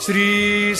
श्री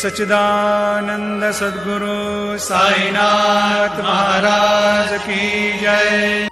साईनाथ महाराज की जय।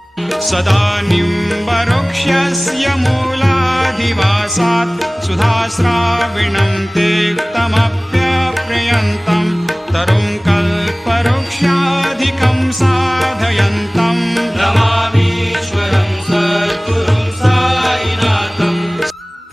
सदा निम्बरुक्षस्य मूलाधिवासात् सुधाश्राविणं तेक्तमप्यप्रियन्तं तरुं कल्पवृक्षाधिकं साधयन्तम्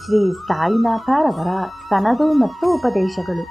ಶ್ರೀ ಸಾಯಿನಾಥರವರ ಸನದು ಮತ್ತು ಉಪದೇಶಗಳು.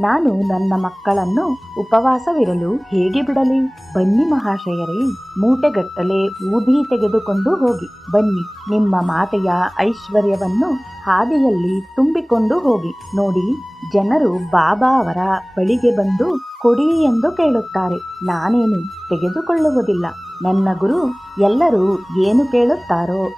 ನಾನು ನನ್ನ ಮಕ್ಕಳನ್ನು ಉಪವಾಸವಿರಲು ಹೇಗೆ ಬಿಡಲಿ? ಬನ್ನಿ ಮಹಾಶಯರೇ, ಮೂಟೆಗಟ್ಟಲೆ ಊದಿ ತೆಗೆದುಕೊಂಡು ಹೋಗಿ. ಬನ್ನಿ, ನಿಮ್ಮ ಮಾತೆಯ ಐಶ್ವರ್ಯವನ್ನು ಹಾದಿಯಲ್ಲಿ ತುಂಬಿಕೊಂಡು ಹೋಗಿ. ನೋಡಿ, ಜನರು ಬಾಬಾ ಅವರ ಬಳಿಗೆ ಬಂದು ಕೊಡಿ ಎಂದು ಕೇಳುತ್ತಾರೆ. ನಾನೇನು ತೆಗೆದುಕೊಳ್ಳುವುದಿಲ್ಲ. ನನ್ನ ಗುರು, ಎಲ್ಲರೂ ಏನು ಕೇಳುತ್ತಾರೋ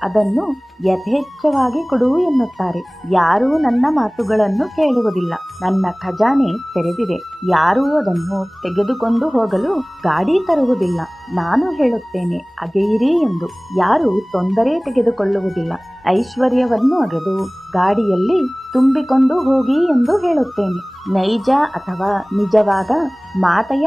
ಅದನ್ನು ಯಥೇಚ್ಛವಾಗಿ ಕೊಡು ಎನ್ನುತ್ತಾರೆ. ಯಾರೂ ನನ್ನ ಮಾತುಗಳನ್ನು ಕೇಳುವುದಿಲ್ಲ. ನನ್ನ ಖಜಾನೆ ತೆರೆದಿದೆ. ಯಾರೂ ಅದನ್ನು ತೆಗೆದುಕೊಂಡು ಹೋಗಲು ಗಾಡಿ ತರುವುದಿಲ್ಲ. ನಾನು ಹೇಳುತ್ತೇನೆ, ಅಗೆಯಿರಿ ಎಂದು. ಯಾರು ತೊಂದರೆ ತೆಗೆದುಕೊಳ್ಳುವುದಿಲ್ಲ. ಐಶ್ವರ್ಯವನ್ನು ಅಗೆದು ಗಾಡಿಯಲ್ಲಿ ತುಂಬಿಕೊಂಡು ಹೋಗಿ ಎಂದು ಹೇಳುತ್ತೇನೆ. ನೈಜ ಅಥವಾ ನಿಜವಾದ ಮಾತೆಯ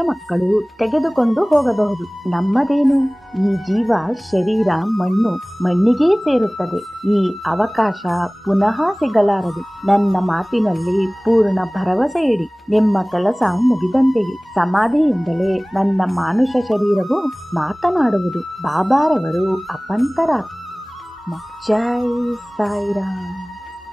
ಮಕ್ಕಳು ತೆಗೆದುಕೊಂಡು ಹೋಗಬಹುದು. ನಮ್ಮದೇನು? ಈ ಜೀವ ಶರೀರ, ಮಣ್ಣು ಮಣ್ಣಿಗೇ ಸೇರುತ್ತದೆ. ಈ ಅವಕಾಶ ಪುನಃ ಸಿಗಲಾರದು. ನನ್ನ ಮಾತಿನಲ್ಲಿ ಪೂರ್ಣ ಭರವಸೆ ಇಡಿ. ನಿಮ್ಮ ಕೆಲಸ ಮುಗಿದಂತೆಯೇ. ಸಮಾಧಿಯಿಂದಲೇ ನನ್ನ ಮಾನುಷ ಶರೀರವು ಮಾತನಾಡುವುದು. ಬಾಬಾರವರು ಅಪಂತರಾತ್ಮ. ಜೈ ಸಾಯಿರಾಮ್.